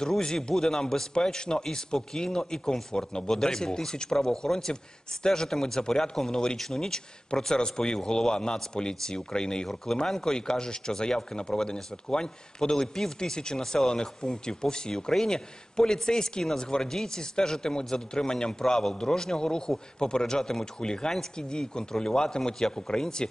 Друзі, буде нам безпечно і спокійно, і комфортно, бо Дай 10 тисяч правоохоронців стежитимуть за порядком в новорічну ніч. Про це розповів голова Нацполіції України Ігор Клименко і каже, що заявки на проведення святкувань подали пів тисячі населених пунктів по всій Україні. Поліцейські і нацгвардійці стежитимуть за дотриманням правил дорожнього руху, попереджатимуть хуліганські дії, контролюватимуть, як українці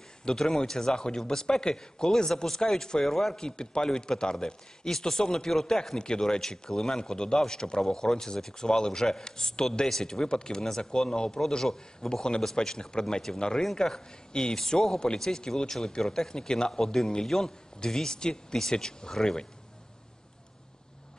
дотримуються заходів безпеки, коли запускають феєрверки і підпалюють петарди. І стосовно піротехніки, до речі, Клименко додав, що правоохоронці зафіксували вже 110 випадків незаконного продажу вибухонебезпечних предметів на ринках. І всього поліцейські вилучили піротехніки на 1 мільйон 200 тисяч гривень.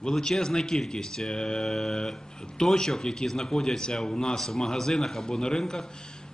Величезна кількість е, точок, які знаходяться у нас в магазинах або на ринках,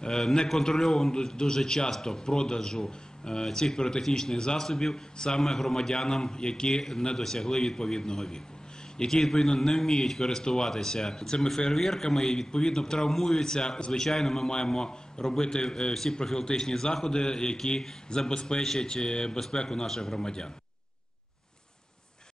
е, не контрольовано дуже часто продажу е, цих піротехнічних засобів саме громадянам, які не досягли відповідного віку. Які відповідно не вміють користуватися цими фейерверками і відповідно травмуються. Звичайно, ми маємо робити е, всі профілактичні заходи, які забезпечать е, безпеку наших громадян.